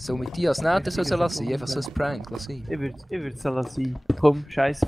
So mit dir als Nähter so lassen, einfach so ein Prank lassen. Ich würde ich würd es lassen. Komm, scheiß.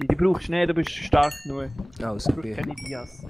Die, brauchst du nicht, du bist stark genug. Also, Du ich brauchst bin, keine Dias.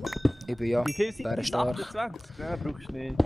ich bin ja Wie viel sind das? stark. 28? Nein, brauchst du nicht.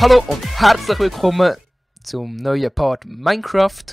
Hallo und herzlich willkommen zum neuen Part Minecraft.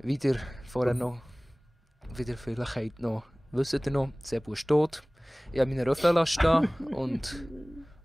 Wieder vorher noch, wieder vielleicht noch, wisst ihr noch, Sebu ist tot. Ich habe meine Röffel stehen und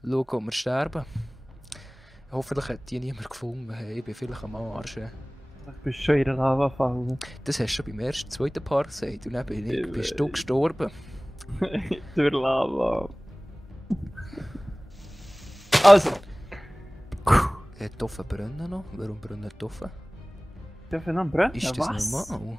schaue, ob wir sterben. Hoffentlich hat die niemand gefunden. Hey, ich bin vielleicht am Arsch. Du bist schon in der Lava gefallen. Das hast du schon beim ersten, zweiten Part gesagt und dann bin ich, bist du gestorben. Durch Lava. Also, Äh, Die Ofen brennen noch? Warum brennen die Ofen? dürfen wir noch brennen? Ist das Was? normal?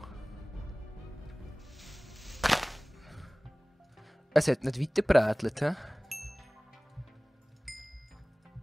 Es hat nicht weitergebrätelt, hä?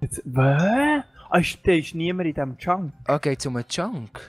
Jetzt, was? Ah, ist, da ist niemand in diesem Chunk. Ah, geht's um einen Junk?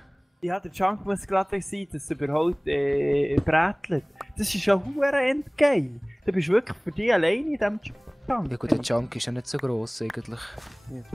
Ja, der Chunk muss gerade sein, dass es überhaupt äh, brätelt. Das ist ja hure endgeil. Du bist wirklich für dich alleine in diesem Chunk. Ja gut, der Junk ist ja nicht so gross eigentlich.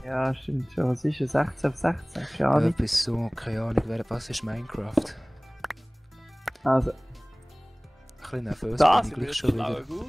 Ja, stimmt schon. Was ist es? 16 auf 16? Keine Ja, Ahnung. etwas so, keine Ahnung, was ist Minecraft? Also, Ein bisschen nervös das bin ich gleich schon wieder. Google.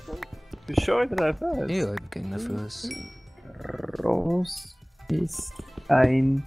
Du bist schon wieder nervös. Ja, ich bin nervös. Groß ist ein.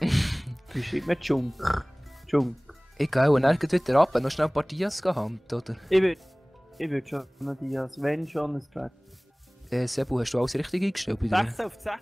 Wie schreibt man Chunk? Chunk. Egal, und dann geht wieder ab, noch schnell ein paar Dias gehabt, oder? Ich würde ich würd schon noch Dias, wenn schon ein Track. Äh, Sebu, hast du alles richtig eingestellt bei dir? 16 auf 16?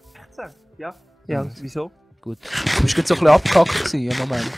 Ja. Ja, Mhm. wieso? Gut. Du bist gerade so ein bisschen abgehackt im Moment.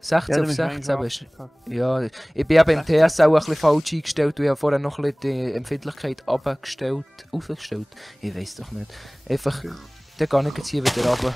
16 Ja, auf dann 16 bist Ja, ich bin eben im TS auch ein bisschen falsch eingestellt und ich habe vorher noch ein bisschen die Empfindlichkeit abgestellt, aufgestellt. Ich weiß doch nicht. Einfach, dann gehe ich jetzt hier wieder runter.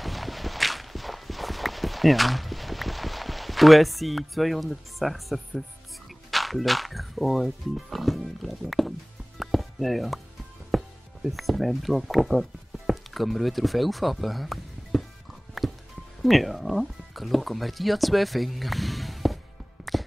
Ja. Und es sind 256 Blöcke OLP. Blablabla. Ja, ja. Bis zum Endrock oben. Gehen wir wieder auf 11 runter. hä? Ja. Gehen schauen, ob wir die zwei finden.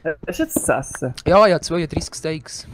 Äh, Ist jetzt das Essen? Ja, ja, 32 Steaks.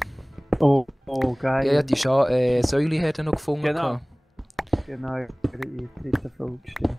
Oh, oh geil. Ja, ja, die Scha äh, Säule hat er noch gefunden. Genau. gehabt. Genau, in der dritten Folge stimmt.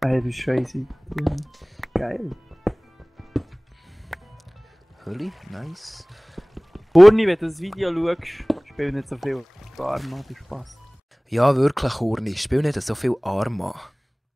Ey, ist crazy. Ja. Geil. Hölli, nice. Burni, wenn du das Video schaust, spiel nicht so viel Arma, das Spaß. Ja, wirklich, Horni. Spiel nicht so viel Arma.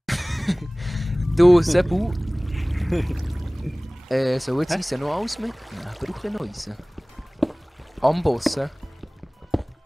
du, Sebu. äh, soll jetzt? Eisen noch alles mit? Nein, brauche ich noch Eisen. Ambossen.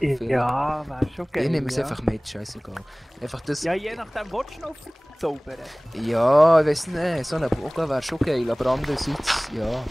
Ja, wäre schon geil. ich nehme es ja. einfach mit, scheißegal. Einfach das. Ja, je nachdem, willst du noch zaubern? Ja, ich weiß nicht, so ein Bogen wäre schon geil, aber andererseits, ja.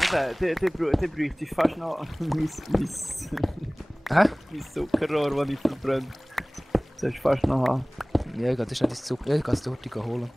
Also, der, der, der, der bräuchte ich fast noch mein, mein, Hä? mein Zuckerrohr, das ich verbrenne. Das sollst du fast noch haben. Ja, ich gehe das nicht ins Zucker. Ja, ich gehe es dort holen.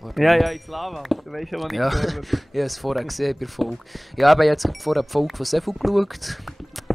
Warte Ja, ja, ins Lava. Du weißt ja, was ich Ja. glaube. Ich habe es vorher gesehen bei der Folge. Ja, aber jetzt habe vorher die Folge von Sefu geschaut.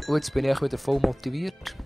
Und jetzt bin ich wieder voll motiviert.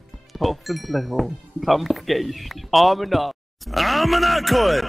Hoffentlich auch. Kampfgeist. Amena. Amenakoi!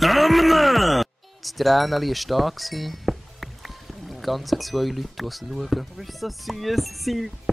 Amena! Das Tränchen war da. Die ganzen zwei Leute, die es schauen. Du bist so süß,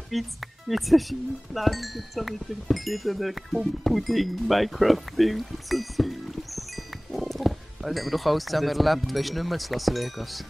sie wie wie Zwischenländer, so mit den verschiedenen Pudding, Minecraft-Bild, so süß. Oh. Also haben wir doch alles zusammen Das ist erlebt. Weißt du nicht mehr in Las Vegas?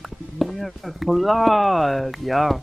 Ja, klar, ja.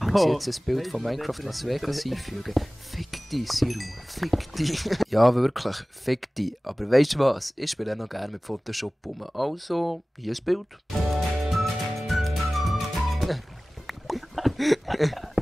Ich muss Oh, jetzt ein Bild von Minecraft das- Las Vegas einfügen. Fick dich, Siru. Fick dich. ja, wirklich. Fick dich. Aber weißt du was? Ich spiele auch noch gerne mit Photoshop um. Also, hier ein Bild.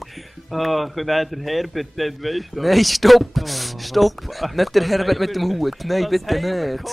Ah, und dann der Herbert, dann weißt du. Nein, stopp! Oh, Stopp! was- Nicht der Herbert mit dem Hut. Nein, bitte nicht.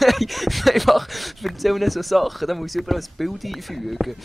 Nein, einfach erzähl nicht so Sachen, da muss ich überall ein Bild einfügen.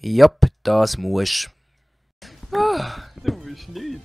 Jap, das muss. Ah, Du musst nichts.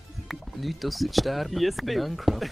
nichts ausser zu sterben. Hier ein Bild. Minecraft.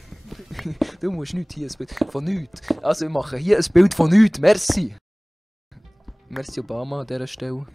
du musst nichts, hier ein Bild. Von nichts. Also, wir machen hier ein Bild von nichts. Merci. Merci Obama an dieser Stelle.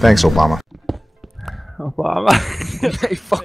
Thanks, Obama. Obama. Nein, fuck.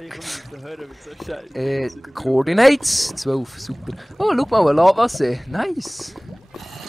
Äh, Coordinates 12, super. Oh, schau mal, ein Lavasee. Nice.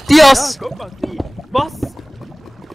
Ja, Dias! guck mal, die. Was?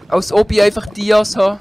Als ob ich einfach Dias habe.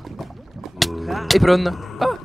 Ich brenne. Ah,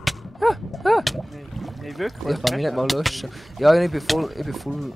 nee, wirklich. ich kann mich nicht mal löschen. Ja, ich bin voll, ich bin voll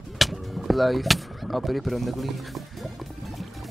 live, aber ich brenne gleich.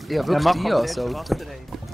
Ich habe Ja, wirklich mal Dias, Alter. Wasser.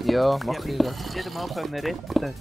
Ja, mach ich das. Jedes Mal können retten.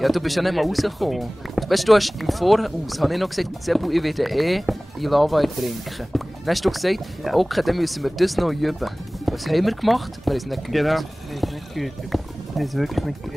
Ja, du bist ja nicht mal rausgekommen. Weißt du, du hast im Voraus, habe ich noch gesagt, Sebu, ich werde eh in Lava trinken. Dann hast du gesagt, Ja. okay, dann müssen wir das noch üben. Was haben wir gemacht? Wir haben es nicht geübt. Genau. Nee, ist nicht gut. Nee, ist wirklich nicht gut.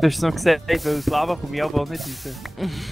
Du hast noch gesagt, ey, weil aus Lava komme ich aber auch nicht raus.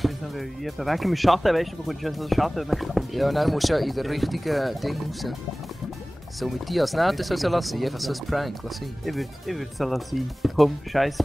Ich weiß noch, wegen dem Schatten, weißt du, bekommst du ja so Schatten und dann kommst du Ja, und dann musst du ja in der richtigen Ding raus. So mit dir als soll sie lassen, einfach so ein Prank lassen. Ich würde ich würd es lassen. Komm, scheiß.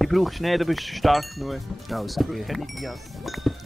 Die brauchst du nicht, du bist stark genug. Also, Du ich, keine Dias.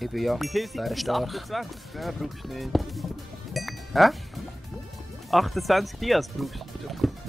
ich bin ja. Wie viel sind Wäre das? stark. 28? Nein, brauchst du nicht. Hä? 28 Dias brauchst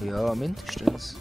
du. Ja, mindestens.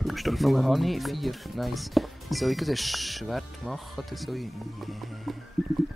Brauchst Wie doch viel habe ich? Vier. Nice. Soll ich ein Schwert machen oder soll ich...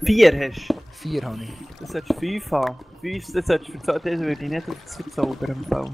Vier hast du. Vier habe ich. Das solltest du 5 haben. 5, das solltest du verzaubern. Das würde ich nicht verzaubern im Fall.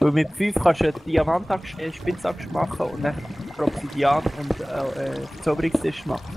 Weil mit 5 kannst du einen Diamantachs, äh, Spitzachs machen und dann Obsidian und äh, äh, Verzauberungstisch machen.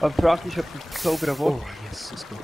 Aber praktisch, ob du verzaubern Oh, willst. Jesus Gott.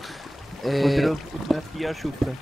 Oder Äh, auf auf eine Dia-Schaufel.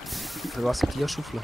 für was die Schaufel?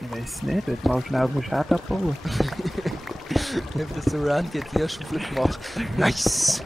Ich weiß nicht, wird mal schnell einen Schäden abbauen. Ich habe das so Randy hat die Schaufel gemacht. Nice.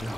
Ich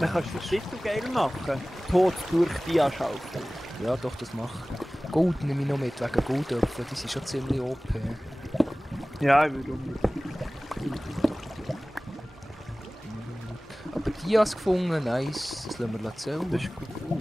Dann kannst du den Titel geil machen. Tod durch Dia-Schaufel. Ja, doch, das mache ich. Gold nehme ich noch mit, wegen Goldöpfen, die sind schon ziemlich OP. Ja, ich würde. Aber Dias gefunden, nice, das lassen wir zählen. Das ist cool.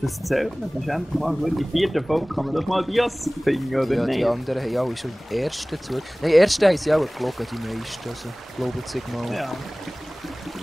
Das zählt nicht, das ist endlich mal gut. In vierten Folge kann man doch mal Dias finden, oder ja, nicht? die anderen haben alle schon im ersten zu. Nein, im ersten haben sie auch gelogen, die meisten. Also, glauben sie mal. Ja.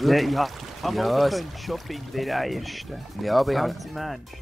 Wirklich? Ja, ja. Ja, Aber es- du könntest schon finden, der erste. Ja, aber ja,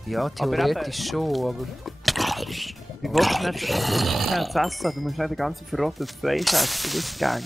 ja, theoretisch schon, aber... Du willst nicht schnell zu essen, du musst nicht den ganzen verrottetes Fleisch essen, das ist gang.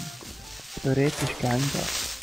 Theoretisch gang das.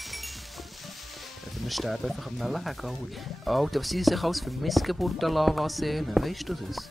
Wir sterben einfach am Legen, alle. Alter, was sind sich alles für Missgeburten-Lava-Sehnen? Weißt du das?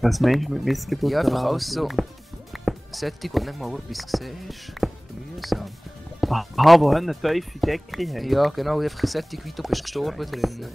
Was meinst du mit Missgeburt? Ja, einfach alles so... Sättig, wo nicht mal etwas siehst. Mühsam. Aha, wo eine tiefe Decke haben. Ja, genau, einfach sättig, wie du bist gestorben drin.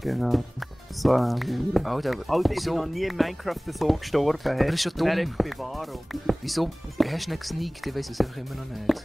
Genau. So eine Hure. Alter, Alter, ich bin noch nie in Minecraft so gestorben. aber das ist schon dumm. Wieso hast du nicht gesneakt? Ich weiß es einfach immer noch nicht.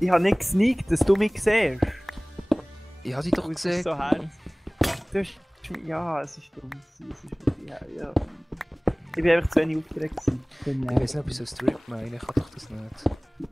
Ich habe nicht gesneakt, dass du mich siehst. Ich habe dich doch Du bist gesehen. so hart. Du hast... Ja, es ist dumm. Es ist... Ja, ja. Ich bin einfach zu wenig aufgeregt. Ich weiß nicht, ob ich so Strip meine. Ich kann doch das nicht.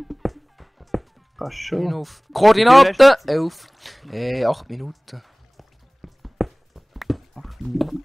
Fast schon. auf Koordinaten 11. Äh, 8 Minuten. Acht Minuten.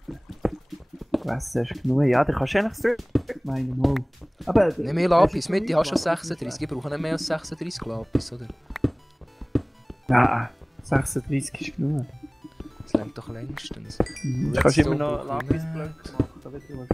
Du hast erst genug. Ja, dann kannst du eigentlich zurück meinen. Mal. Aber... Nimm mir Lapis mit, ich habe schon 36. Ich brauche nicht mehr als 36 Lapis, oder? Nein, 36 ist genug. Das längt doch längstens. Mhm. Du kannst immer noch Lapisblöcke machen, aber du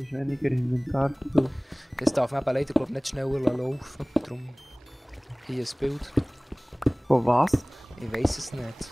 hast weniger Inventar. Das darf man eben leider glaub, nicht schneller laufen. Darum hier ein Bild. Von was? Ich weiß es nicht.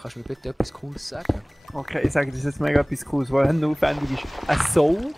Kannst du mir bitte etwas Cooles sagen? Okay, ich sage, das ist jetzt mega etwas Cooles, was nur aufwendig ist. Ein Soul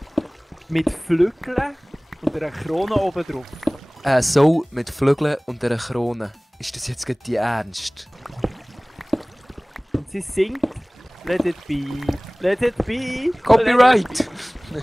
mit Flügeln und einer Krone oben drauf. Ein Soul mit Flügeln und einer Krone. Ist das jetzt gerade die Ernst? Und sie singt Let it be, let it be. Copyright!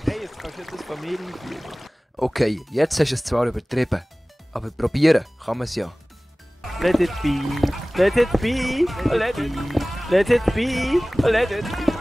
Hey, jetzt kannst du das von mir einführen. Okay, jetzt hast du es zwar übertrieben. Aber probieren kann man es ja. Let it be, let it be, let it be, let it be, let it be.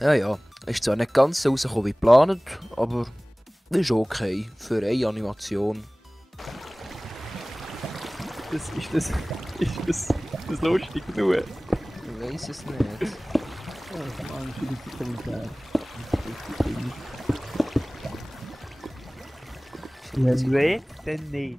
Ja, ja. Ist zwar nicht ganz so rausgekommen wie geplant, aber ist okay für eine Animation. Das ist das. Ist das, das lustig genug? Ich weiß es nicht. Oh Mann, für die Kommentare. 2 niet.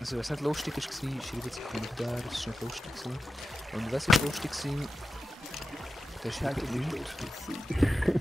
Also was nicht lustig war, schreibt jetzt in die Kommentare, es war nicht lustig. Und was war lustig war, das ist halt lustig.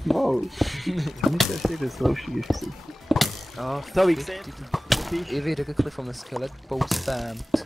Wow! Nicht, dass dir das lustig war. Ach, ich werde wirklich von einem Skelettbau spammt.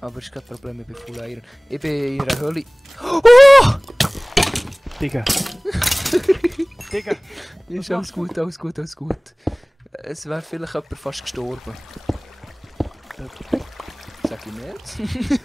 Aber es ist kein Problem, ich bin voll Eier. Ich bin in einer Hölle. Oh! Digga! Digga! Ist alles gut, alles gut, alles gut. Es wäre vielleicht jemand fast gestorben. Sag ich nicht.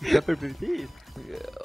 Ist jemand bei dir?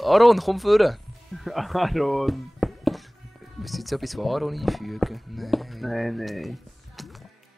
Aaron, komm vorne. Aaron. Müsst ihr jetzt etwas von Aaron einfügen? Nein. Nein, nein.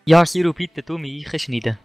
Ja, Hiro, bitte tu mich einschneiden.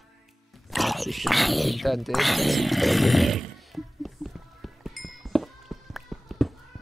Der hat erst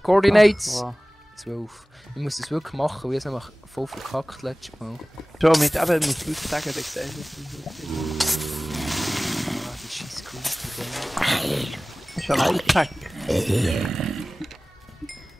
Coordinates! Wow. 12. Ich muss das wirklich machen, weil ich es nämlich voll verkackt letztes Mal. Schon mit, eben, musst du sagen, dann siehst du es. Ah, die scheiß Creeper. Das ist ein Lifehack.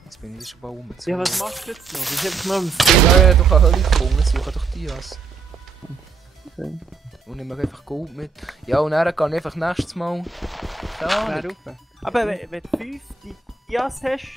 Jetzt bin ich schon bald rum. Ja, was machst du jetzt noch? Du bist einfach nur am Skin. Ja, ja, doch eine Hölle gefunden, suche doch Dias. Okay. Und nehme einfach Gold mit. Ja, und dann gehe ich einfach nächstes Mal. Ja, rauf. Aber wenn, wenn du 5 Dias hast,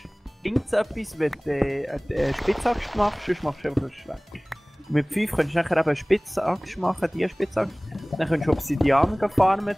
bringt es etwas, wenn du äh, eine Spitzaxt machst, sonst machst du einfach das weg. Und mit 5 könntest du nachher eben eine Spitzaxt machen, die Spitzaxt. Dann könntest du Obsidian farmen,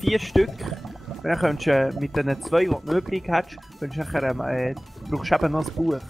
4 Stück. Und dann könntest du äh, mit den 2, die du übrig hast, könntest du nachher, ähm, äh, du brauchst eben noch ein Buch.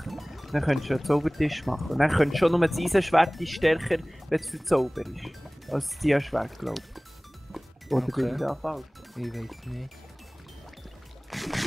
Dann könntest du einen Zaubertisch machen. Und dann könntest du schon nur das Eisenschwert ist stärker, wenn es für Zauber ist. Als das Diaschwert, glaube ich. Oder Okay. bin ich da falsch? ich weiß nicht.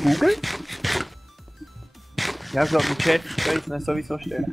Google? Ja, ich glaube, mit Schärfe ist es sowieso stärker.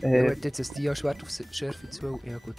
Ja, Äh, hat jetzt ein Dia-Schwert auf Schärfe 2. Ja, gut.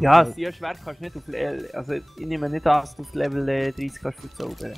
Ja, das Diaschwert kannst du nicht auf Level... Also, ich nehme nicht an, dass du auf Level äh, 30 kannst verzaubern.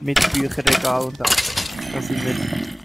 Mit Bücherregal und alles. Das sind wir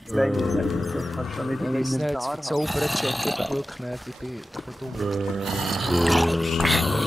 zwei, die sagen, das kannst du nicht Ich im weiß nicht, Inventar das haben. Verzaubern checken, ich bin wirklich nervig, ich bin ein bisschen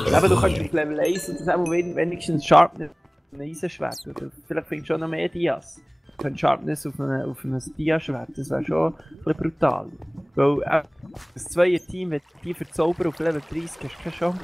dumm. Aber du kannst auf Level 1 und das auch wen- wenigstens Sharpness ein Eisenschwert. Oder vielleicht findest du auch noch mehr Dias. Könntest Sharpness auf ein, auf ein Diaschwert, das wäre schon ein brutal. Weil äh, das Zweier-Team, wenn die verzaubern auf Level 30, hast du keine Chance.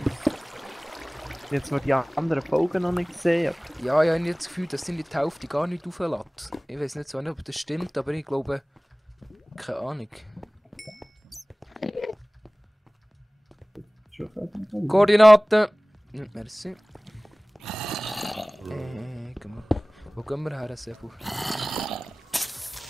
Habe zwar die anderen Folgen noch nicht gesehen, Ja, ich habe jetzt das Gefühl, dass die die Hälfte gar nicht auflässt. Ich weiß nicht so nicht, ob das stimmt, aber ich glaube... Keine Ahnung. Koordinaten! Ja, merci. Äh. Wo gehen wir her, Sefu?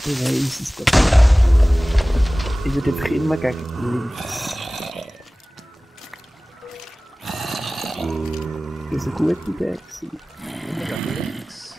Ich weiß es doch. Ich würde einfach immer gegen die Links. Das war eine gute Idee. Immer gegen links.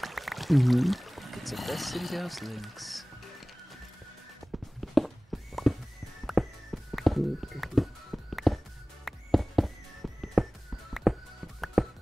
Mhm. Gibt es eine bessere Idee als links?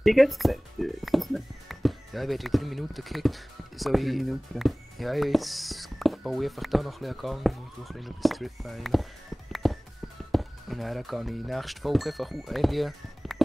Wie geht's gesehen? Du weißt es nicht. Ja, ich werde in 3 Minuten gekickt. So, Minuten. ja, jetzt baue einfach da noch ein bisschen an Gang und mache ein bisschen etwas Strip ein. Und dann gehe ich in der nächsten Folge einfach irgendwie,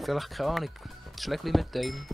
vielleicht keine Ahnung, das Schlägli mit dem.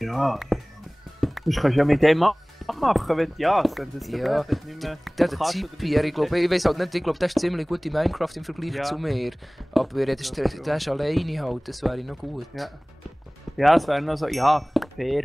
Ja. Das kannst du ja mit dem ma- machen, wenn du ja, wenn das Ja, wenn nicht mehr Der oder Zipier, ich glaube, ich weiß halt nicht, ich glaube, der ist ziemlich gut in Minecraft im Vergleich Ja. zu mir. Aber der ist, der, der ist alleine halt, das wäre noch gut. Ja. Ja, es wäre noch so, ja, fair.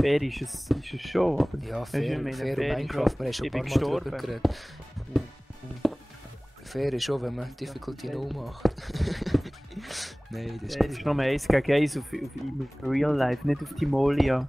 Fair ist es, ist es schon, aber Ja, fair, meine, fair fair Minecraft, wir haben schon ein paar Mal drüber gestorben. geredet. Fair ist schon, wenn man Difficulty No macht. Nein, das fair ist ist nur 1 gegen 1 auf, auf, im Real Life, nicht auf Timolia.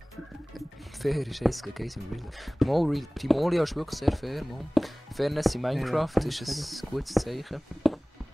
fair. ist eins gegen eins im Real Life. Mo, Real, Timolia ist wirklich sehr fair, Mo. Fairness in Minecraft Ja, ist ein gutes Zeichen.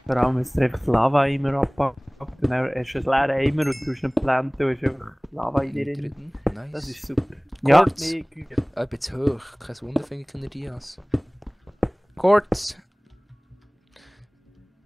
Vor allem, wenn einfach die Lava immer abpackt und dann hast du einen leeren Eimer und du hast einen planten und hast einfach Lava in dir drin. Nice. Das ist super. Ja, Quartz. nee. Ah, ich bin zu hoch. Kein Wunder finde ich Dias. Quartz.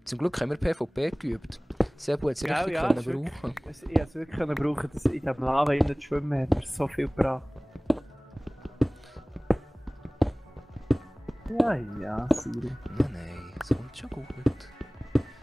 Zum Glück haben wir PvP geübt. Sebu hat es richtig ja, können wirklich- brauchen. Also, Ich hätte es wirklich können brauchen, dass in diesem Lava immer zu schwimmen hat. mir so viel gebracht. Ja, ja, Siri. Nein, nein, es kommt schon gut.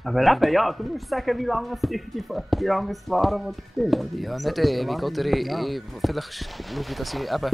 Aber eben, ja, du musst sagen, wie lange es die, die, wie lange es Waren die spielen. Ja, So- nicht so ewig, lange- oder? Ich, ja. ich, vielleicht schaue ich, dass ich eben...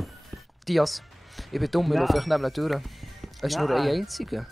Dias. Ich bin dumm, ich Ja. laufe euch nämlich durch. Es ist nur Ja. ein einziger.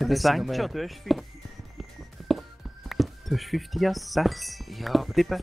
Ja, das reicht schon, du hast fünf. Du hast fünf Dias, sechs, Ja, aber sieben.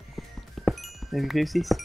Nee, wie viel sind es?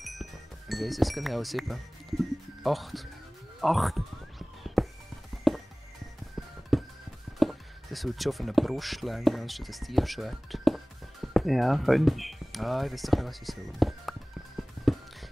Ich weiß es genau, 7. 8. 8. Das wird schon auf eine Brustlänge, anstatt ein Tierschwert. Ja, könntest Ah, ich weiß doch nicht, was ich soll.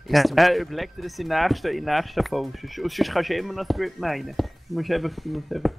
Ja, äh, überleg dir das in der nächsten, in der nächsten Folge. Sonst, sonst kannst du immer noch Script meinen. Du musst einfach, du musst einfach...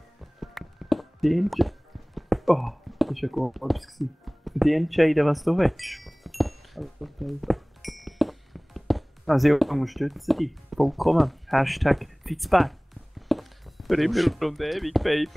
Die entscheiden... Oh, das war ja gut etwas. gewesen. Die entscheiden, was du willst. Also. Also ich unterstütze dich. Vollkommen. Hashtag Fitzbär. Für immer und ewig, Babe.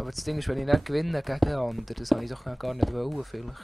Aber das Ding ist, wenn ich nicht gewinne gegen den anderen, das habe ich doch gar nicht wollen, vielleicht.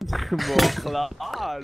Mal klar.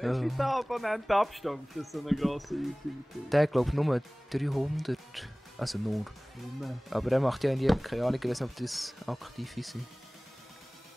Das ist wie der Abonnent Abstand für so eine grosse YouTube. Der glaubt nur 300. Also nur. Aber er macht ja nie, keine Ahnung, ich weiß nicht, ob das aktiv ist.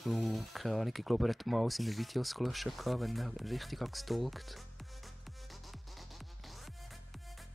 Und keine Ahnung, ich glaube, er hat mal seine Videos gelöscht, wenn er richtig hat gestalkt.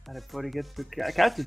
Er hat vorhin wirklich... Gell, du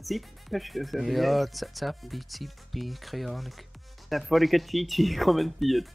gesehen? Ja, Z- Zappi, Zippi, keine Ahnung. Er hat vorhin GG kommentiert.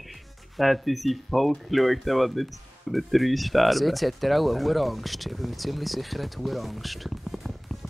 Er hat unsere Folge geschaut, er will nicht, nicht durch uns Also sterben. jetzt hat er auch eine hohe Angst. Ich bin mir ziemlich sicher, er hat Angst.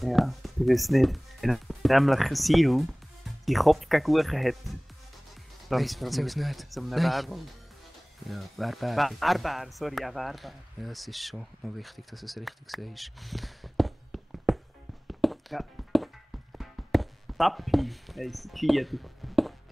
Ja, ich weiß nicht. Nämlich Siru die Kopf gegen hat. Weiss ich es nicht. Einem Nein. Werbung. Ja, Werbär. Werbär, sorry, ja, Werbär. Ja, es ist schon noch wichtig, dass du es richtig siehst. Tappi heisst Cheat.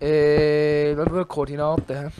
Äh, schauen wir Koordinaten.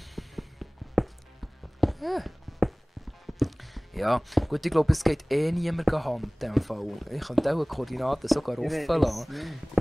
Ja. Ja, gut, ich glaube, es geht eh niemand Hand in dem Fall. Ich könnte auch die Koordinaten sogar offen lassen.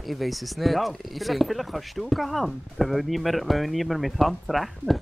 Ich weiß es nicht. Ja, ich vielleicht, finde, vielleicht kannst du Hand, weil niemand, weil niemand mit Hand rechnet.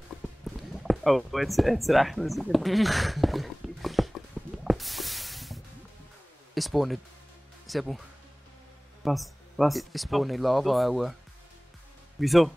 Oh, jetzt, jetzt rechnen sie wieder. ich spawn nicht. Sebu, Was? Was? ich- ich spawn nicht Lava auch. Wieso?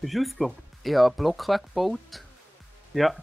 Bist du ausgelockt? Ich habe einen Block weggebaut, Ja.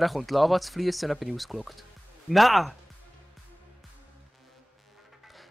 dann kommt Lava zu fließen und dann bin ich ausgelockt. Nein!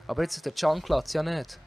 Aber jetzt der Chunkplatz ja nicht.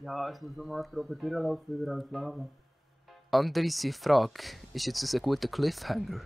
Ja, es muss nochmal probieren durchlaufen, wieder als Lava. Andere Frage, ist jetzt das ein guter Cliffhanger?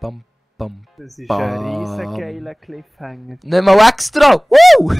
Bam, bam. Das ist Bam. ein riesen geiler Cliffhanger. Nicht mal extra! Woo!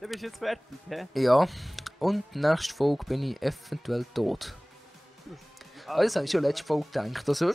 Du bist jetzt fertig, hä? ja, und nächste Folge bin ich eventuell tot. Ah, das habe ich schon letzte Folge gedacht. Also,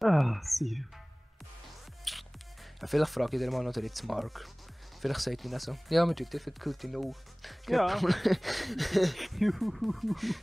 Ah, Siru. ja, vielleicht frage ich dir mal noch den jetzt Mark. Vielleicht sagt er dann so, ja, wir tun Difficulty no. Ja.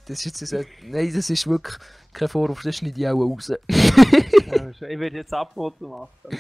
Das ist jetzt so, nein, das ist wirklich kein Vorwurf, das schneide ich auch raus. Ja, ich würde jetzt Abmoten machen.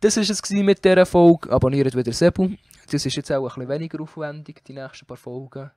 Das war es mit dieser Folge. Abonniert wieder Sebu. Das ist jetzt auch ein bisschen weniger aufwendig, die nächsten paar Folgen.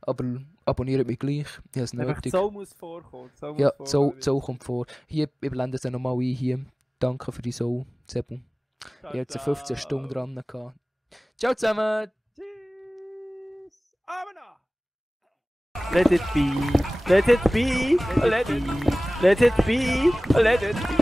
Aber abonniert mich gleich, ich habe es Einfach nötig. Zoll muss vorkommen. Zoll muss Ja. Zoll, Zoll kommt vor. Hier, ich blende es nochmal ein. Hier. Danke für die Zoll, Sebu. Ich jetzt 15 Stunden dran gehabt. Ciao zusammen! Tschüss. Amena. Let it be, let it be, let it be, let it be, let it be.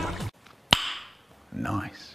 Nice.